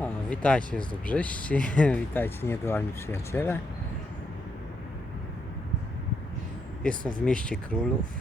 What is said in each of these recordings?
O, witajcie z dobrzyści, witajcie niedualni przyjaciele. Jestem w mieście królów.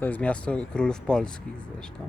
To jest miasto królów polskich zresztą.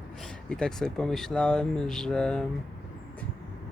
I tak sobie pomyślałem, że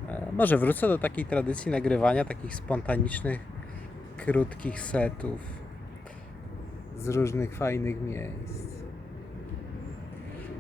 e, może wrócę do takiej tradycji nagrywania takich spontanicznych, krótkich setów z różnych fajnych miejsc.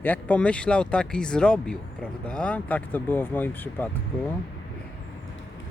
Jak pomyślał, tak i zrobił, prawda? Tak to było w moim przypadku.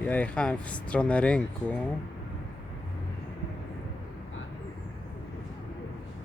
Ja jechałem w stronę rynku.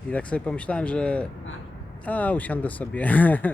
I tak sobie pomyślałem, że a usiądę sobie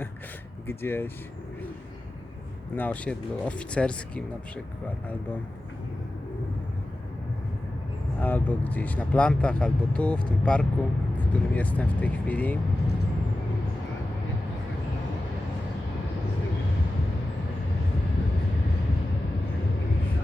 gdzieś na osiedlu oficerskim na przykład, albo albo gdzieś na plantach, albo tu, w tym parku, w którym jestem w tej chwili.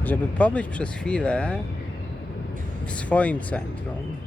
Żeby pobyć przez chwilę w swoim centrum,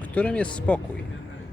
w którym jest spokój.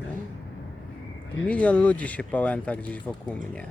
Nie? Milion ludzi się pałęta gdzieś wokół mnie.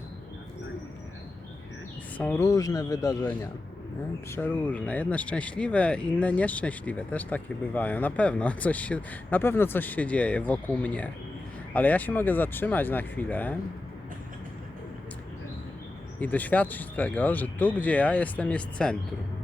Są różne wydarzenia. Nie? Przeróżne. Jedne szczęśliwe, inne nieszczęśliwe. Też takie bywają. Na pewno coś się, na pewno coś się dzieje wokół mnie. Ale ja się mogę zatrzymać na chwilę i doświadczyć tego, że tu, gdzie ja jestem, jest centrum.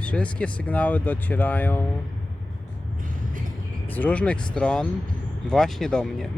Wszystkie sygnały docierają z różnych stron właśnie do mnie.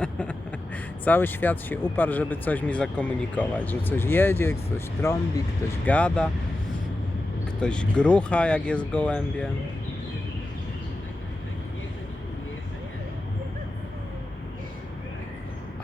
Cały świat się uparł, żeby coś mi zakomunikować, że coś jedzie, ktoś trąbi, ktoś gada, ktoś grucha, jak jest gołębiem.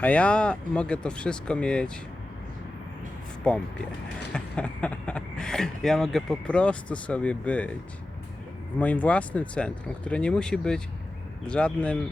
A ja mogę to wszystko mieć w pompie. ja mogę po prostu sobie być w moim własnym centrum, które nie musi być żadnym,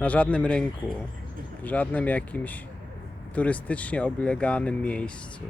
na żadnym rynku, w żadnym jakimś turystycznie obleganym miejscu.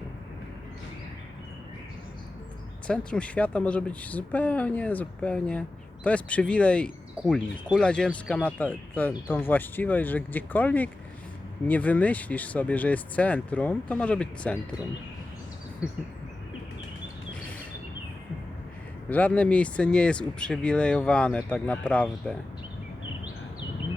Centrum świata może być zupełnie, zupełnie. To jest przywilej kuli. Kula ziemska ma ta, ta, tą właściwość, że gdziekolwiek nie wymyślisz sobie, że jest centrum, to może być centrum. Żadne miejsce nie jest uprzywilejowane tak naprawdę.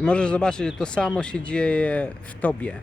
I możesz zobaczyć, że to samo się dzieje w tobie.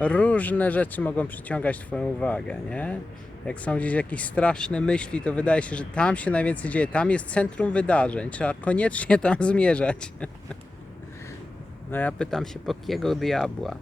Różne rzeczy mogą przyciągać Twoją uwagę, nie? Jak są gdzieś jakieś straszne myśli, to wydaje się, że tam się najwięcej dzieje. Tam jest centrum wydarzeń. Trzeba koniecznie tam zmierzać. No ja pytam się, po kiego diabła?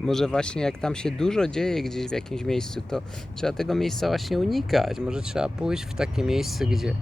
Może właśnie jak tam się dużo dzieje gdzieś w jakimś miejscu, to trzeba tego miejsca właśnie unikać. Może trzeba pójść w takie miejsce, gdzie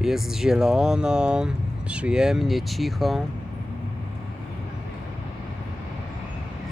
jest zielono, przyjemnie, cicho.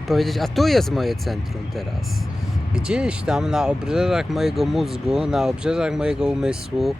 I powiedzieć, a tu jest moje centrum teraz. Gdzieś tam na obrzeżach mojego mózgu, na obrzeżach mojego umysłu,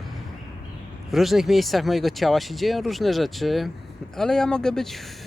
w różnych miejscach mojego ciała się dzieją różne rzeczy, ale ja mogę być w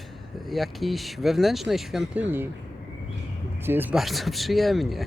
jakiejś wewnętrznej świątyni, gdzie jest bardzo przyjemnie.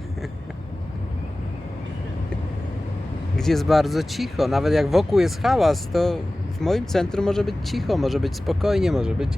Gdzie jest bardzo cicho. Nawet jak wokół jest hałas, to w moim centrum może być cicho, może być spokojnie, może być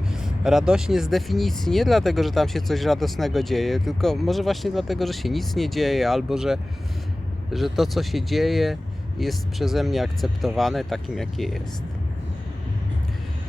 radośnie z definicji. Nie dlatego, że tam się coś radosnego dzieje, tylko może właśnie dlatego, że się nic nie dzieje, albo że, że to, co się dzieje, jest przeze mnie akceptowane takim, jakie jest.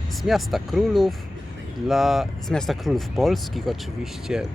Z miasta królów, dla, z miasta królów polskich oczywiście,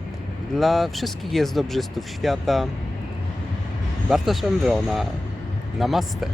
dla wszystkich jest dobrzystów świata. Bartosz Wrona, Namaste.